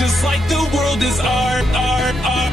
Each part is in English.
Just like the world is our, our, our,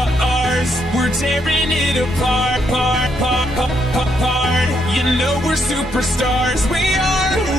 our, ours. We're tearing it apart, part, part, part. You know we're superstars. We are.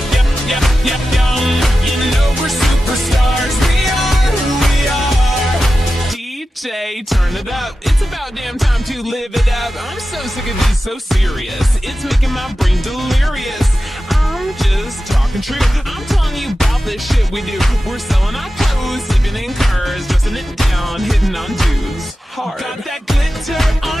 Turn it up. It's about damn time to live it up. I'm so sick of being so serious. It's making my brain delirious. I'm just talking true. I'm telling you about the shit we do. We're selling our clothes, sleeping in cars, dressing it down, hitting on dudes hard. Got that glitter on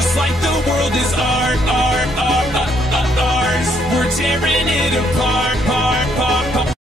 Just like the world is ours.